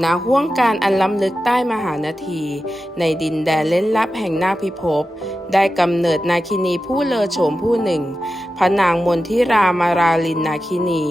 ณห่วงการอันล้ำลึกใต้มหานาที ในดินแดนเล่นลับแห่งนาพิภพ ได้กำเนิดนาคินีผู้เลอโฉมผู้หนึ่ง พระนางมนทิรามาราลินนาคินี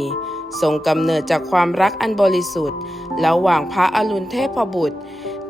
ทรงกำเนิดจากความรักอันบริสุทธิ์ ระหว่างพระอรุณเทพบุตร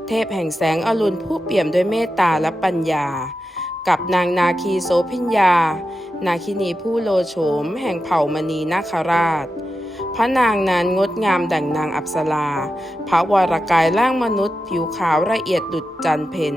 เทพแห่งแสงอรุณผู้เปี่ยมด้วยเมตตาและปัญญา กับนางนาคีโสพิญญา นาคินีผู้โลโฉมแห่งเผ่ามณีนาคราช พระนางนั้นงดงามดั่งนางอัปสรา พระวรกายร่างมนุษย์ ผิวขาวละเอียดดุจจันเพ็ญ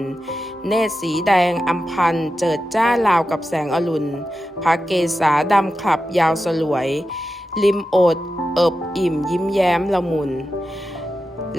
เนตรสีแดงอัมพันเจิดจ้าราวกับแสงอรุณ พระเกศาดำขลับยาวสลวย ริมโอดเอิบอิ่มยิ้มแย้มละมุน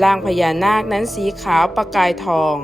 ร่างพญานาคนั้นสีขาวประกายทอง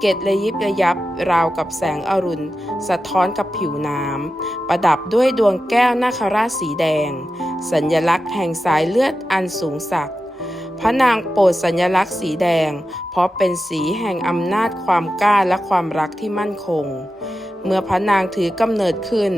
เกตระยิบระยับราวกับแสงอรุณ สะท้อนกับผิวน้ำ ประดับด้วยดวงแก้วนาคราชสีแดง สัญลักษณ์แห่งสายเลือดอันสูงสักดพระนางโปรดสัญลักษณ์สีแดง เพราะเป็นสีแห่งอำนาจความกล้าและความรักที่มั่นคง เมื่อพระนางถือกำเนิดขึ้น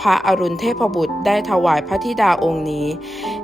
พระอรุณเทพบุตรได้ถวายพระธิดาองค์นี้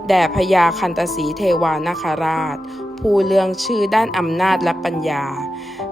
แด่พญาคันตสีเทวานาคราช ผู้เลืองชื่อด้านอำนาจและปัญญา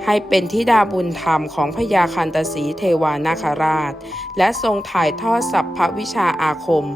ให้เป็นธิดาบุญธรรมของพญาคันตสีเทวานาคราช และทรงถ่ายทอดสัพพวิชาอาคม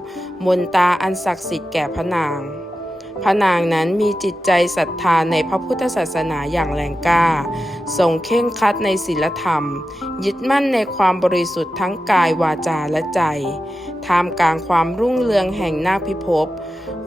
มนตาอันศักดิ์สิทธิ์แก่พระนาง พระนางนั้นมีจิตใจศรัทธาในพระพุทธศาสนาอย่างแรงกล้า ทรงเข่งคัดในศีลธรรม ยึดมั่นในความบริสุทธิ์ทั้งกายวาจาและใจ ท่ามกลางความรุ่งเรืองแห่งนาคพิภพ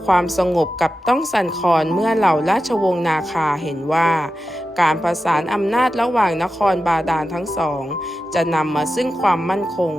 ความสงบกับต้องสั่นคลอนเมื่อเหล่าราชวงศ์นาคาเห็นว่า การประสานอำนาจระหว่างนครบาดาลทั้งสอง จะนำมาซึ่งความมั่นคง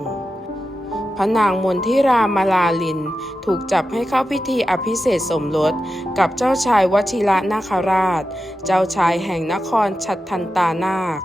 พระนางมนทิรามาลาลิน ถูกจับให้เข้าพิธีอภิเษกสมรสกับเจ้าชายวชิระนาคราช เจ้าชายแห่งนครชัดทันตานาค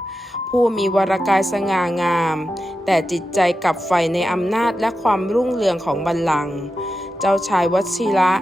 ผู้มีวรกายสง่างาม แต่จิตใจกับใฝ่ในอำนาจและความรุ่งเรืองของบัลลังก์เจ้าชายวชิระ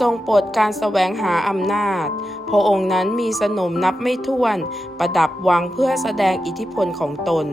ทรงโปรดการแสวงหาอำนาจ พระองค์นั้นมีสนมนับไม่ถ้วน ประดับวังเพื่อแสดงอิทธิพลของตน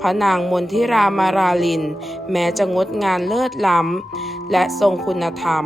พระนางมนทิรามาราลิน แม้จะงดงานเลิศล้ำ และทรงคุณธรรม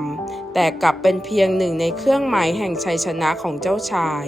แต่กลับเป็นเพียงหนึ่งในเครื่องหมายแห่งชัยชนะของเจ้าชาย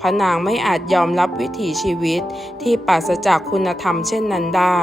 พระนางไม่อาจยอมรับวิถีชีวิตที่ปราศจากคุณธรรมเช่นนั้นได้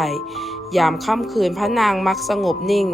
ยามค่ำคืนพระนางมักสงบนิ่ง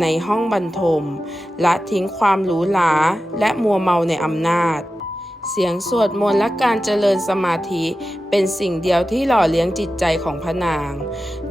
ในห้องบรรทม ละทิ้งความหรูหราและมัวเมาในอำนาจ เสียงสวดมนต์และการเจริญสมาธิเป็นสิ่งเดียวที่หล่อเลี้ยงจิตใจของพระนาง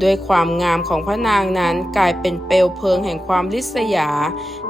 ด้วยความงามของพระนางนั้นกลายเป็นเปลวเพลิงแห่งความริษยา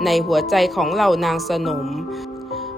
ในหัวใจของเหล่านางสนม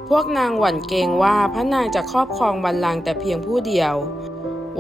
พวกนางหวั่นเกรงว่าพระนางจะครอบครองบัลลังก์แต่เพียงผู้เดียว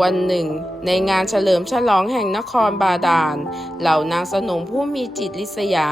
วันหนึ่ง ในงานเฉลิมฉลองแห่งนครบาดาล เหล่านางสนมผู้มีจิตลิษยา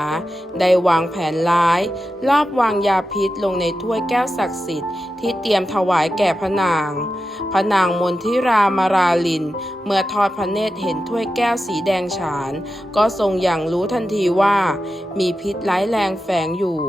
ได้วางแผนร้าย ลอบวางยาพิษลงในถ้วยแก้วศักดิ์สิทธิ์ที่เตรียมถวายแก่พระนาง พระนางมนทิรามาราลิน เมื่อทอดพระเนตรเห็นถ้วยแก้วสีแดงฉาน ก็ทรงอย่างรู้ทันทีว่า มีพิษร้ายแรงแฝงอยู่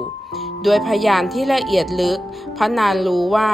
ด้วยพยานที่ละเอียดลึก พระนางรู้ว่า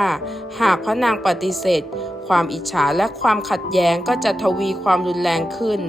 หากพระนางปฏิเสธ ความอิจฉาและความขัดแย้งก็จะทวีความรุนแรงขึ้น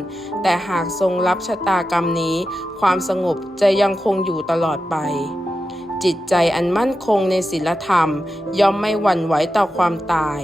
แต่หากทรงรับชะตากรรมนี้ ความสงบจะยังคงอยู่ตลอดไป จิตใจอันมั่นคงในศีลธรรม ย่อมไม่หวั่นไหวต่อความตาย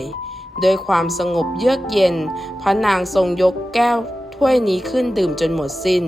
โดยความสงบเยือกเย็น พระนางทรงยกแก้ว ถ้วยนี้ขึ้นดื่มจนหมดสิ้น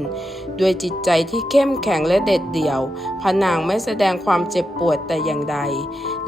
ด้วยจิตใจที่เข้มแข็งและเด็ดเดี่ยวพนางไม่แสดงความเจ็บปวดแต่อย่างใด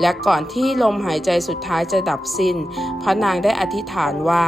และก่อนที่ลมหายใจสุดท้ายจะดับสิ้นพนางได้อธิษฐานว่า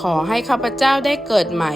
ขอให้ข้าพเจ้าได้เกิดใหม่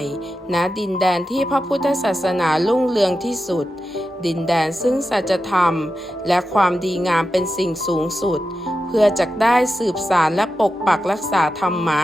ณดินแดนที่พระพุทธศาสนารุ่งเรืองที่สุด ดินแดนซึ่งสัจธรรม และความดีงามเป็นสิ่งสูงสุด พื่อจะได้สืบสารและปกปักรักษาธรรมะ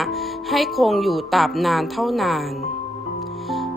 ให้คงอยู่ตราบนานเท่านาน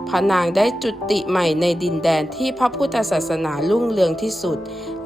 พระนางได้จุติใหม่ในดินแดนที่พระพุทธศาสนารุ่งเรืองที่สุด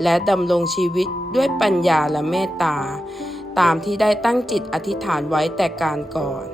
และดำรงชีวิตด้วยปัญญาและเมตตา ตามที่ได้ตั้งจิตอธิษฐานไว้แต่การก่อน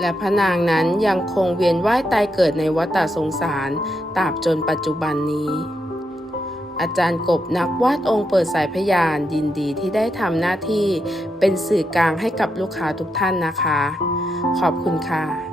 และพระนางนั้นยังคงเวียนว่ายตายเกิดในวัฏสงสารตราบจนปัจจุบันนี้ อาจารย์กบนักวาดองค์เปิดสายพยานยินดีที่ได้ทำหน้าที่เป็นสื่อกลางให้กับลูกค้าทุกท่านนะคะ ขอบคุณค่ะ